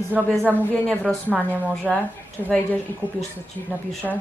I zrobię zamówienie w Rosmanie może. Czy wejdziesz i kupisz, co ci napiszę?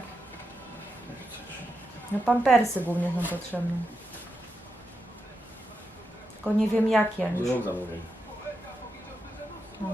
No pampersy głównie są potrzebne. Tylko nie wiem jakie. Mam zamówień. No.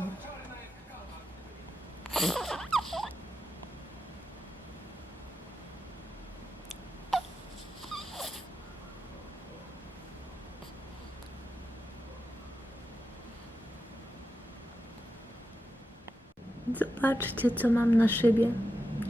Zobaczcie, co mam na szybie.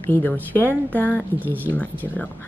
Idą święta, idzie zima, idzie vlogmas.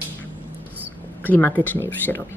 Klimatycznie już się robi.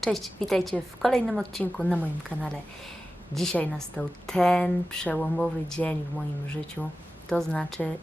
Cześć, witajcie w kolejnym odcinku na moim kanale. Dzisiaj nastał ten przełomowy dzień w moim życiu, to znaczy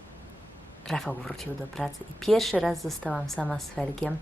Rafał wrócił do pracy i pierwszy raz zostałam sama z Felkiem.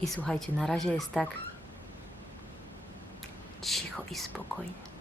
I słuchajcie, na razie jest tak cicho i spokojnie.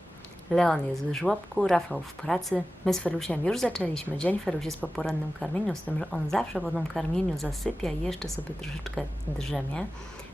Leon jest w żłobku, Rafał w pracy. My z Felusiem już zaczęliśmy dzień. Felus jest po porannym karmieniu, z tym, że on zawsze po tym karmieniu zasypia i jeszcze sobie troszeczkę drzemie.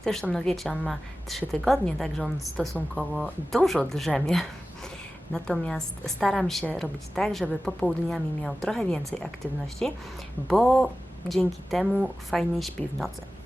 Zresztą, no wiecie, on ma trzy tygodnie, także on stosunkowo dużo drzemie. Natomiast staram się robić tak, żeby popołudniami miał trochę więcej aktywności, bo dzięki temu fajniej śpi w nocy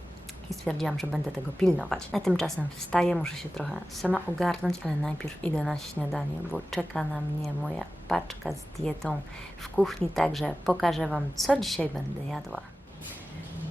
i stwierdziłam, że będę tego pilnować. Na tymczasem wstaję, muszę się trochę sama ogarnąć, ale najpierw idę na śniadanie, bo czeka na mnie moja paczka z dietą w kuchni, także pokażę Wam, co dzisiaj będę jadła.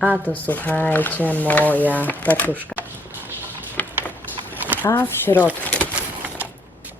A to słuchajcie, moja paczuszka. A w środku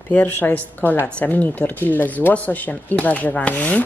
pierwsza jest kolacja, mini tortille z łososiem i warzywami.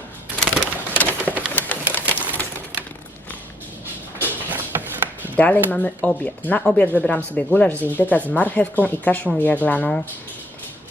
Dalej mamy obiad. Na obiad wybrałam sobie gulasz z indyka z marchewką i kaszą jaglaną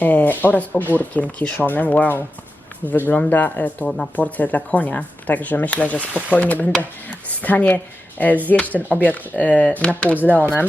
e, oraz ogórkiem kiszonym. Wow, wygląda e, to na porcję dla konia, także myślę, że spokojnie będę w stanie e, zjeść ten obiad e, na pół z Leonem.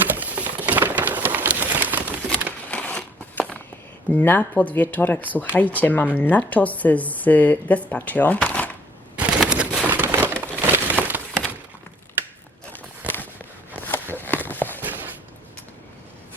Na podwieczorek, słuchajcie, mam nachosy z gazpacho.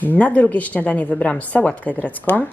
Na drugie śniadanie wybrałam sałatkę grecką,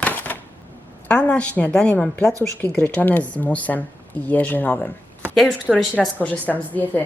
a na śniadanie mam placuszki gryczane z musem jeżynowym. Ja już któryś raz korzystam z diety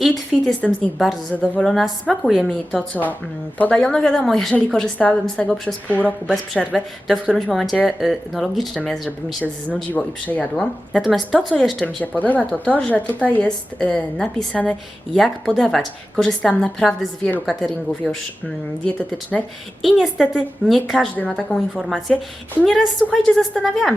Eat Fit, jestem z nich bardzo zadowolona. Smakuje mi to, co mm, podają. No wiadomo, jeżeli korzystałabym z tego przez pół roku bez przerwy, to w którymś momencie y, no logicznym jest, żeby mi się znudziło i przejadło. Natomiast to, co jeszcze mi się podoba, to to, że tutaj jest y, napisane, jak podawać. Korzystam naprawdę z wielu cateringów już mm, dietetycznych i niestety nie każdy ma taką informację. I nieraz, słuchajcie, zastanawiałam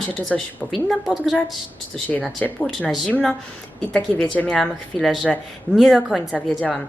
się, czy coś powinnam podgrzać, czy coś je na ciepło, czy na zimno. I takie, wiecie, miałam chwilę, że nie do końca wiedziałam,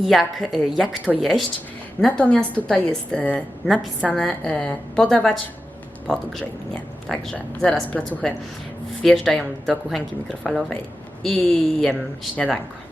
jak, y, jak to jeść. Natomiast tutaj jest y, napisane y, podawać podgrzej mnie. Także zaraz placuchy wjeżdżają do kuchenki mikrofalowej i jem śniadanko.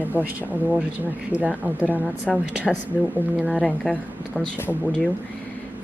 Się gościa odłożyć na chwilę. Od rana cały czas był u mnie na rękach, odkąd się obudził.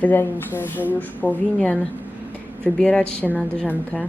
Wydaje mi się, że już powinien wybierać się na drzemkę.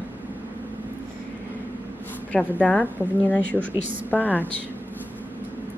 Prawda? Powinieneś już iść spać.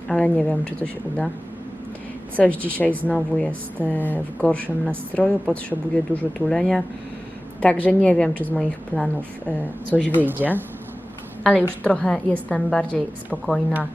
Ale nie wiem, czy to się uda. Coś dzisiaj znowu jest e, w gorszym nastroju, potrzebuje dużo tulenia. Także nie wiem, czy z moich planów e, coś wyjdzie ale już trochę jestem bardziej spokojna.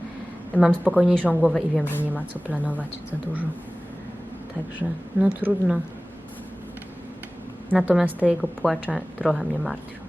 Mam spokojniejszą głowę i wiem, że nie ma co planować za dużo. Także, no trudno. Natomiast te jego płacze trochę mnie martwią.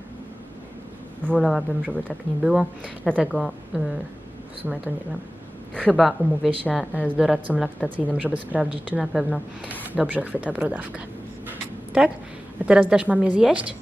Wolałabym, żeby tak nie było, dlatego yy, w sumie to nie wiem. Chyba umówię się y, z doradcą laktacyjnym, żeby sprawdzić, czy na pewno dobrze chwyta brodawkę. Tak? A teraz dasz mamie zjeść?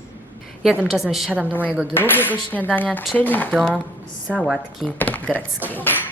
Ja tymczasem siadam do mojego drugiego śniadania, czyli do sałatki greckiej.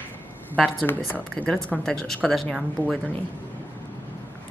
Bardzo lubię sałatkę grecką, także szkoda, że nie mam buły do niej.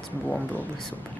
Z bułą byłoby super.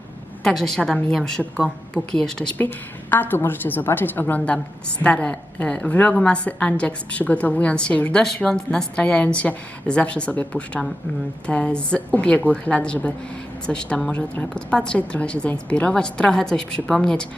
Także siadam i jem szybko, póki jeszcze śpi. A tu możecie zobaczyć, oglądam stare e, vlogmasy Andziaks, przygotowując się już do świąt, nastrajając się. Zawsze sobie puszczam mm, te z ubiegłych lat, żeby coś tam może trochę podpatrzeć, trochę się zainspirować, trochę coś przypomnieć.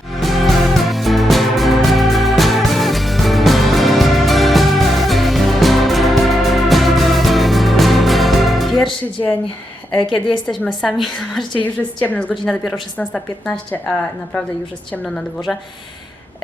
Pierwszy dzień, e, kiedy jesteśmy sami, zobaczcie, już jest ciemno, jest godzina dopiero 16.15, a naprawdę już jest ciemno na dworze.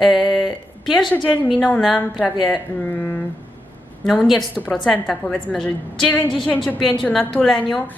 E, Pierwszy dzień minął nam prawie, mm, no nie w 100%, powiedzmy, że 95% na tuleniu.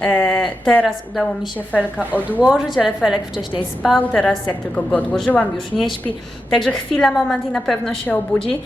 E, teraz udało mi się Felka odłożyć, ale Felek wcześniej spał, teraz jak tylko go odłożyłam, już nie śpi. Także chwila, moment i na pewno się obudzi.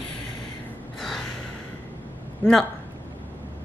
No,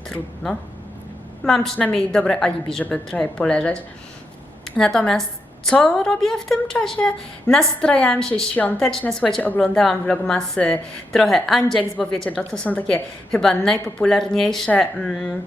trudno. Mam przynajmniej dobre alibi, żeby trochę poleżeć. Natomiast co robię w tym czasie? Nastrajałam się świątecznie, słuchajcie, oglądałam vlogmasy, trochę Andzieks, bo wiecie, no to są takie chyba najpopularniejsze, mm,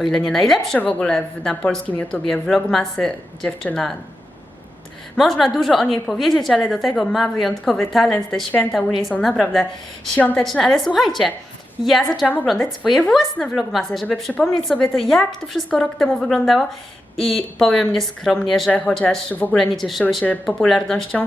o ile nie najlepsze w ogóle w, na polskim YouTubie, vlogmasy. Dziewczyna można dużo o niej powiedzieć, ale do tego ma wyjątkowy talent. Te święta u niej są naprawdę świąteczne. Ale słuchajcie, ja zaczęłam oglądać swoje własne vlogmasy, żeby przypomnieć sobie to, jak to wszystko rok temu wyglądało. I powiem nieskromnie, że chociaż w ogóle nie cieszyły się popularnością,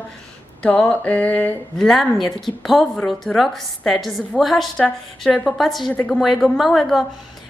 to yy, dla mnie taki powrót, rok wstecz, zwłaszcza, żeby popatrzeć na tego mojego małego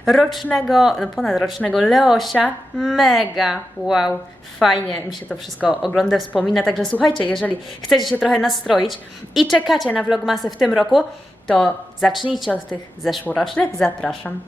rocznego, no ponadrocznego Leosia, mega, wow, fajnie mi się to wszystko ogląda, wspomina, także słuchajcie, jeżeli chcecie się trochę nastroić i czekacie na vlogmasy w tym roku, to zacznijcie od tych zeszłorocznych, zapraszam.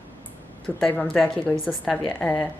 Tutaj Wam do jakiegoś zostawię e,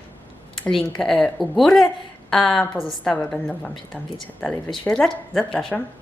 link e, u góry, a pozostałe będą Wam się tam, wiecie, dalej wyświetlać. Zapraszam.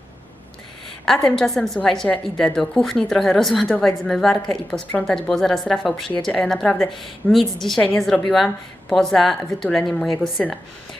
A tymczasem, słuchajcie, idę do kuchni trochę rozładować zmywarkę i posprzątać, bo zaraz Rafał przyjedzie, a ja naprawdę nic dzisiaj nie zrobiłam poza wytuleniem mojego syna.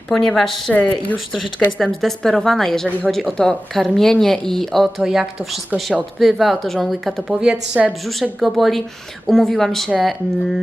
Ponieważ e, już troszeczkę jestem zdesperowana, jeżeli chodzi o to karmienie i o to, jak to wszystko się odbywa, o to, że on łyka to powietrze, brzuszek go boli. Umówiłam się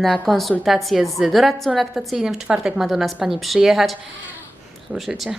na konsultację z doradcą laktacyjnym. W czwartek ma do nas pani przyjechać. Słyszycie?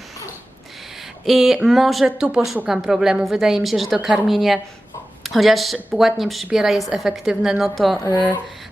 I może tu poszukam problemu. Wydaje mi się, że to karmienie, chociaż ładnie przybiera, jest efektywne, no to y,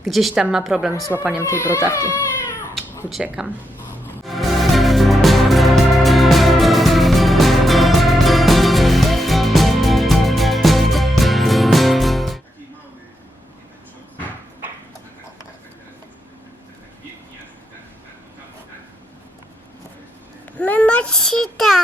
gdzieś tam ma problem z łapaniem tej brotawki. Uciekam.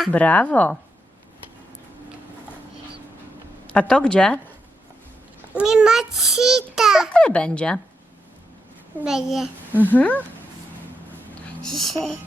Brawo. A to gdzie? Mama sita. Ale będzie. Będzie. Mhm.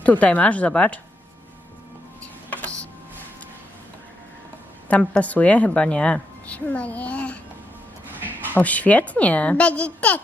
Tutaj masz, zobacz. Tam pasuje? Chyba nie. Moje. O, świetnie. Będzie też.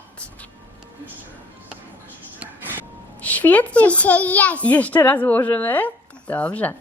Świetnie. Jeszcze raz ułożymy? Dobrze.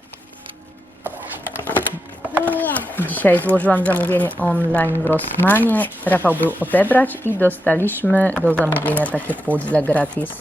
Dzisiaj złożyłam zamówienie online w Rossmanie. Rafał był odebrać i dostaliśmy do zamówienia takie puzzle gratis.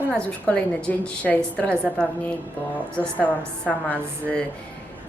U nas już kolejny dzień. Dzisiaj jest trochę zabawniej, bo zostałam sama z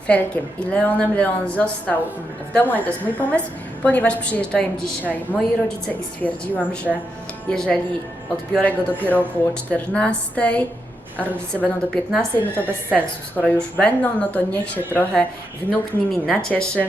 Felkiem i Leonem. Leon został w domu, ale to jest mój pomysł, ponieważ przyjeżdżają dzisiaj moi rodzice i stwierdziłam, że jeżeli odbiorę go dopiero około 14, a rodzice będą do 15, no to bez sensu. Skoro już będą, no to niech się trochę wnuk nimi nacieszy.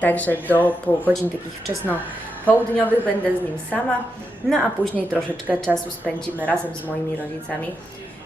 Także do pół godzin takich wczesno południowych będę z nim sama, no a później troszeczkę czasu spędzimy razem z moimi rodzicami.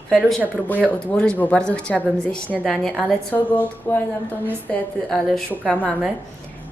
Felusia próbuję odłożyć, bo bardzo chciałabym zjeść śniadanie, ale co go odkładam, to niestety, ale szuka mamy.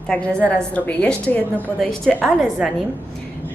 Także zaraz zrobię jeszcze jedno podejście, ale zanim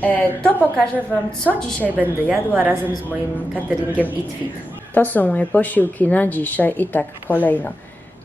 e, to pokażę Wam, co dzisiaj będę jadła razem z moim cateringiem Eat Fit. To są moje posiłki na dzisiaj i tak kolejno.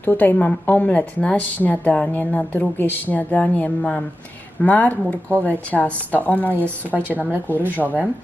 Tutaj mam omlet na śniadanie, na drugie śniadanie mam marmurkowe ciasto. Ono jest, słuchajcie, na mleku ryżowym.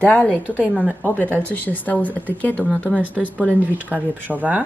Dalej, tutaj mamy obiad, ale coś się stało z etykietą, natomiast to jest polędwiczka wieprzowa.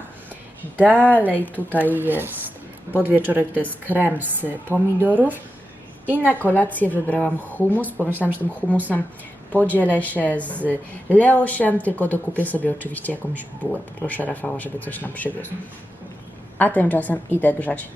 Dalej tutaj jest podwieczorek, to jest krem z pomidorów. I na kolację wybrałam humus. Pomyślałam, że tym humusem podzielę się z Leosiem, tylko dokupię sobie oczywiście jakąś bułę. Poproszę Rafała, żeby coś nam przywiózł. A tymczasem idę grzać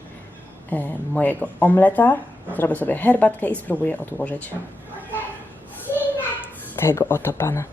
e, mojego omleta. Zrobię sobie herbatkę i spróbuję odłożyć tego oto pana.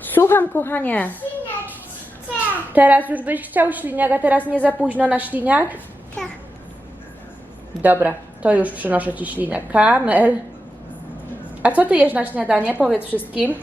Słucham, kochanie. Teraz już byś chciał śliniak, a teraz nie za późno na śliniak? Tak. Dobra, to już przynoszę ci śliniak. Kamel. A co ty jesz na śniadanie? Powiedz wszystkim.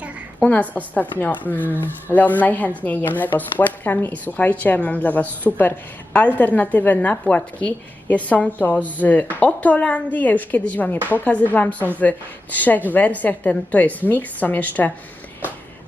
Tak. U nas ostatnio mm, Leon najchętniej je mleko z płatkami i słuchajcie, mam dla Was super alternatywę na płatki. Są to z Otolandii, ja już kiedyś Wam je pokazywałam, są w trzech wersjach, Ten, to jest miks, są jeszcze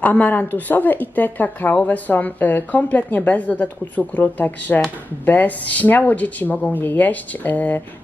amarantusowe i te kakaowe są y, kompletnie bez dodatku cukru, także bez, śmiało dzieci mogą je jeść y,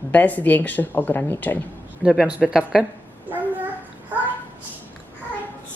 bez większych ograniczeń. Zrobiłam sobie kawkę.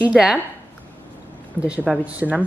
Idę. Idę się bawić z synem.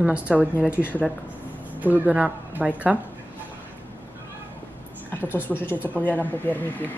U nas cały dzień leci Szrek. Ulubiona bajka. A to co słyszycie, co podjadam popierniki.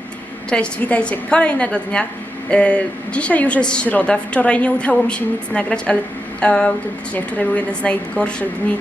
Cześć, witajcie kolejnego dnia. E, dzisiaj już jest środa. Wczoraj nie udało mi się nic nagrać, ale autentycznie wczoraj był jeden z najgorszych dni,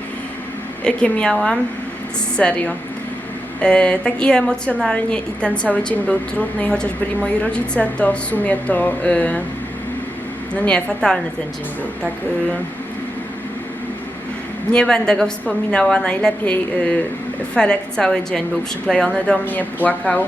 jakie miałam. Serio. E, tak i emocjonalnie, i ten cały dzień był trudny, i chociaż byli moi rodzice, to w sumie to. e, no nie, fatalny ten dzień był. Tak. y, nie będę go wspominała najlepiej. y, Felek cały dzień był przyklejony do mnie, płakał.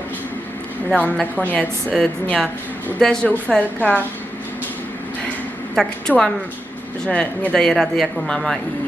Leon na koniec y, dnia uderzył Felka. Tak czułam, że nie daje rady jako mama i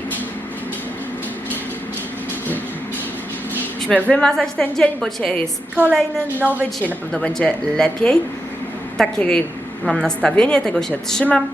musimy wymazać ten dzień, bo dzisiaj jest kolejny, nowy. Dzisiaj na pewno będzie lepiej. Takie mam nastawienie, tego się trzymam.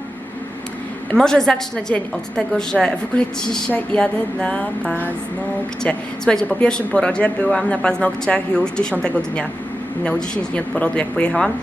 Może zacznę dzień od tego, że w ogóle dzisiaj jadę na paznokcie. Słuchajcie, po pierwszym porodzie byłam na paznokciach już 10 dnia. Minęło 10 dni od porodu, jak pojechałam.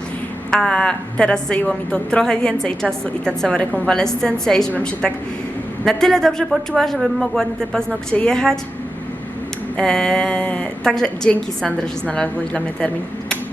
A teraz zajęło mi to trochę więcej czasu i ta cała rekonwalescencja, i żebym się tak na tyle dobrze poczuła, żebym mogła na te paznokcie jechać. Eee, także dzięki Sandrze, że znalazłeś dla mnie termin.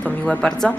To miłe bardzo.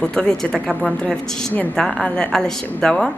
Bo to wiecie, taka byłam trochę wciśnięta, ale, ale się udało.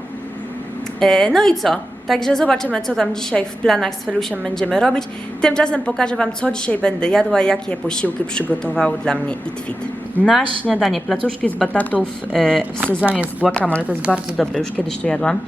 E, No i co? Także zobaczymy, co tam dzisiaj w planach z Felusiem będziemy robić. Tymczasem pokażę Wam, co dzisiaj będę jadła, jakie posiłki przygotował dla mnie Eatfit. Na śniadanie placuszki z batatów e, w sezamie z guacamole, to jest bardzo dobre, już kiedyś to jadłam.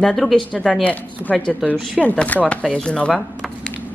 Na drugie śniadanie, słuchajcie, to już święta, sałatka jarzynowa.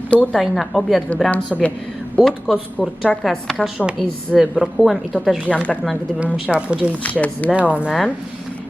Tutaj na obiad wybrałam sobie łódko z kurczaka z kaszą i z brokułem i to też wzięłam tak na gdybym musiała podzielić się z Leonem.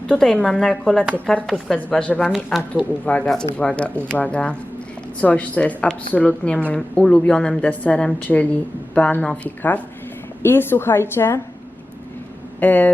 Tutaj mam na kolację karkówkę z warzywami, a tu uwaga, uwaga, uwaga. Coś, co jest absolutnie moim ulubionym deserem, czyli banofikat. I słuchajcie, e,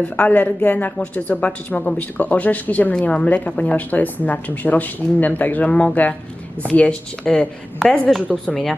w alergenach możecie zobaczyć, mogą być tylko orzeszki ziemne, nie mam mleka, ponieważ to jest na czymś roślinnym, także mogę zjeść e, bez wyrzutów sumienia.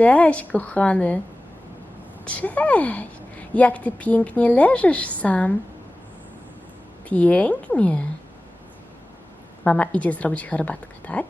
Cześć, kochany. Cześć. Jak ty pięknie leżysz sam. Pięknie. Mama idzie zrobić herbatkę, tak?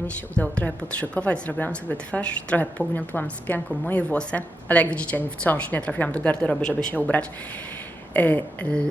Mnie się udało trochę podszykować, zrobiłam sobie twarz, trochę pogniotłam z pianką moje włosy, ale jak widzicie, wciąż nie trafiłam do garderoby, żeby się ubrać. E,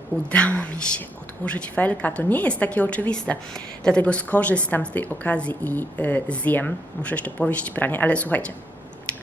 udało mi się odłożyć felka. To nie jest takie oczywiste, dlatego skorzystam z tej okazji i e, zjem. Muszę jeszcze powieść pranie, ale słuchajcie,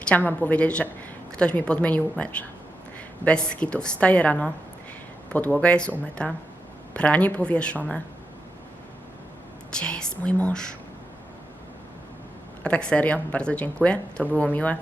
chciałam Wam powiedzieć, że ktoś mi podmienił męża. Bez skitu. Wstaję rano, podłoga jest umyta, pranie powieszone. Gdzie jest mój mąż? A tak serio, bardzo dziękuję, to było miłe.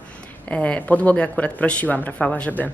E, podłogę akurat prosiłam Rafała, żeby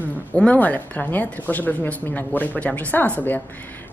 mm, umył, ale pranie, tylko żeby wniósł mi na górę i powiedziałam, że sama sobie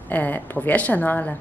e, powieszę, no ale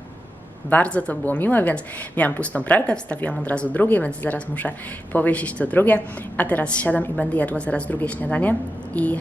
bardzo to było miłe, więc miałam pustą pralkę, wstawiłam od razu drugie, więc zaraz muszę powiesić to drugie. A teraz siadam i będę jadła zaraz drugie śniadanie i,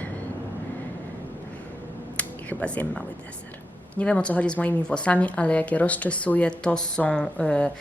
i chyba zjem mały deser. Nie wiem o co chodzi z moimi włosami, ale jak je rozczesuję, to są e,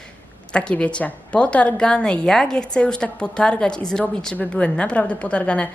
takie wiecie, potargane. Jak je chcę już tak potargać i zrobić, żeby były naprawdę potargane,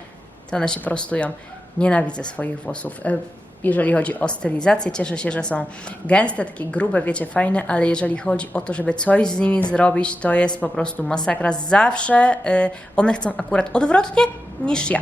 to one się prostują. Nienawidzę swoich włosów. E, Jeżeli chodzi o stylizację, cieszę się, że są gęste, takie grube, wiecie, fajne, ale jeżeli chodzi o to, żeby coś z nimi zrobić, to jest po prostu masakra. Zawsze e, one chcą akurat odwrotnie niż ja.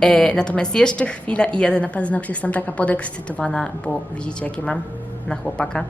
E, Natomiast jeszcze chwilę i jadę na paznokcie, jestem taka podekscytowana, bo widzicie, jakie mam na chłopaka.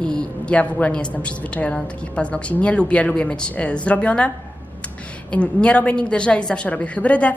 I ja w ogóle nie jestem przyzwyczajona do takich paznokci. Nie lubię, lubię mieć zrobione. Nie robię nigdy żeli, zawsze robię hybrydę,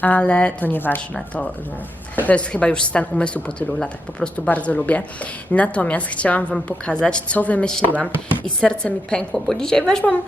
ale to nieważne. To, mm, To jest chyba już stan umysłu po tylu latach, po prostu bardzo lubię. Natomiast chciałam Wam pokazać, co wymyśliłam i serce mi pękło, bo dzisiaj weszłam,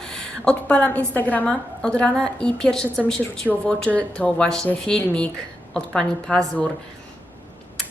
odpalam Instagrama od rana i pierwsze, co mi się rzuciło w oczy, to właśnie filmik od Pani Pazur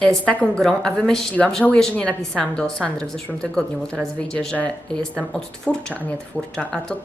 e, z taką grą, a wymyśliłam, żałuję, że nie napisałam do Sandry w zeszłym tygodniu, bo teraz wyjdzie, że jestem odtwórcza, a nie twórcza, a to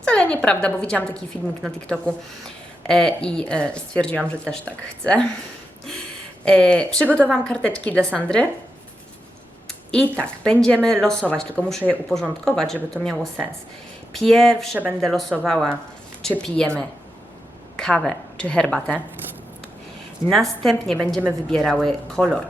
wcale nieprawda, bo widziałam taki filmik na TikToku i e, stwierdziłam, że też tak chcę. E, przygotowałam karteczki dla Sandry i tak, będziemy losować, tylko muszę je uporządkować, żeby to miało sens. Pierwsze będę losowała, czy pijemy kawę, czy herbatę. Następnie będziemy wybierały kolor.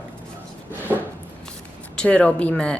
Czy robimy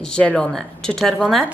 y, zielone, czy czerwone?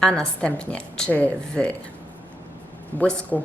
A następnie, czy w błysku,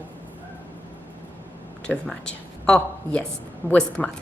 czy w macie. O, jest, błysk mat.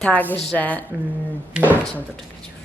Także mm, nie się doczekać już.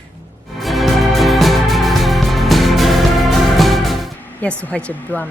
Ja słuchajcie, byłam,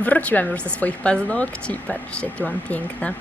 wróciłam już ze swoich paznokci. Patrzcie, jakie mam piękne.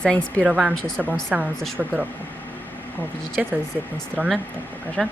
Zainspirowałam się sobą samą z zeszłego roku. O, widzicie, to jest z jednej strony, tak pokażę.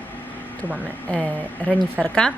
Tu mamy e, reniferka,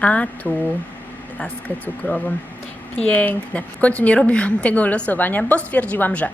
a tu laskę cukrową. Piękne. W końcu nie robiłam tego losowania, bo stwierdziłam, że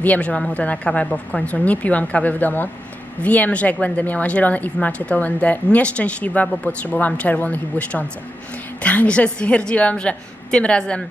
wiem, że mam ochotę na kawę, bo w końcu nie piłam kawy w domu. Wiem, że jak będę miała zielone i w macie, to będę nieszczęśliwa, bo potrzebowałam czerwonych i błyszczących. Także stwierdziłam, że tym razem y,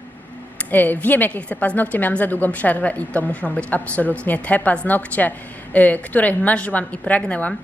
wiem, jakie chcę paznokcie. Miałam za długą przerwę i to muszą być absolutnie te paznokcie, y, których marzyłam i pragnęłam.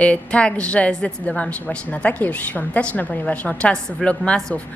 Y, Także zdecydowałam się właśnie na takie już świąteczne, ponieważ no, czas vlogmasów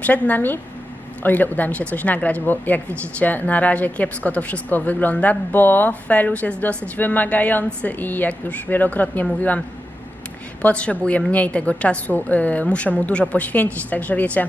przed nami. O ile uda mi się coś nagrać, bo jak widzicie, na razie kiepsko to wszystko wygląda, bo Feluś jest dosyć wymagający i jak już wielokrotnie mówiłam, potrzebuję mniej tego czasu, y, muszę mu dużo poświęcić, także wiecie,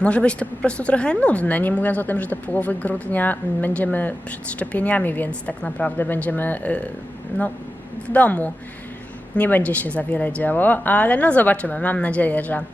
może być to po prostu trochę nudne, nie mówiąc o tym, że do połowy grudnia będziemy przed szczepieniami, więc tak naprawdę będziemy y, no, w domu. Nie będzie się za wiele działo, ale no zobaczymy. Mam nadzieję, że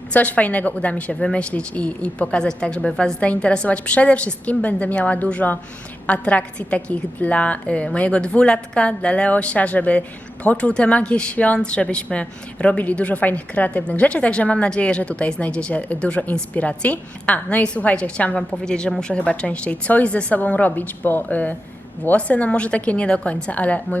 coś fajnego uda mi się wymyślić i, i pokazać tak, żeby Was zainteresować. Przede wszystkim będę miała dużo atrakcji takich dla y, mojego dwulatka, dla Leosia, żeby poczuł tę magię świąt, żebyśmy robili dużo fajnych, kreatywnych rzeczy, także mam nadzieję, że tutaj znajdziecie dużo inspiracji. A, no i słuchajcie, chciałam Wam powiedzieć, że muszę chyba częściej coś ze sobą robić, bo... Y, Włosy, no może takie nie do końca, ale mój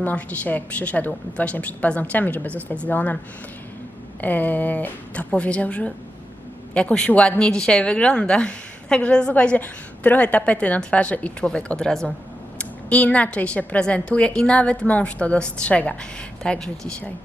mąż dzisiaj jak przyszedł właśnie przed paznokciami, żeby zostać z Leonem, to powiedział, że jakoś ładnie dzisiaj wygląda. Także słuchajcie, trochę tapety na twarzy i człowiek od razu inaczej się prezentuje i nawet mąż to dostrzega. Także dzisiaj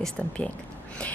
jestem piękna.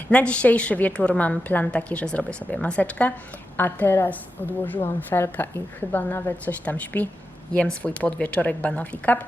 Na dzisiejszy wieczór mam plan taki, że zrobię sobie maseczkę, a teraz odłożyłam felka i chyba nawet coś tam śpi. Jem swój podwieczorek Banoffee Cup.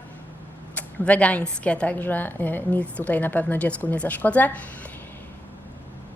Wegańskie, także y, nic tutaj na pewno dziecku nie zaszkodzę.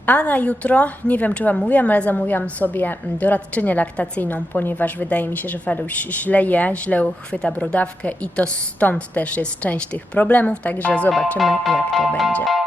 A na jutro, nie wiem czy Wam mówiłam, ale zamówiłam sobie doradczynię laktacyjną, ponieważ wydaje mi się, że Feluś źle je, źle chwyta brodawkę i to stąd też jest część tych problemów, także zobaczymy jak to będzie.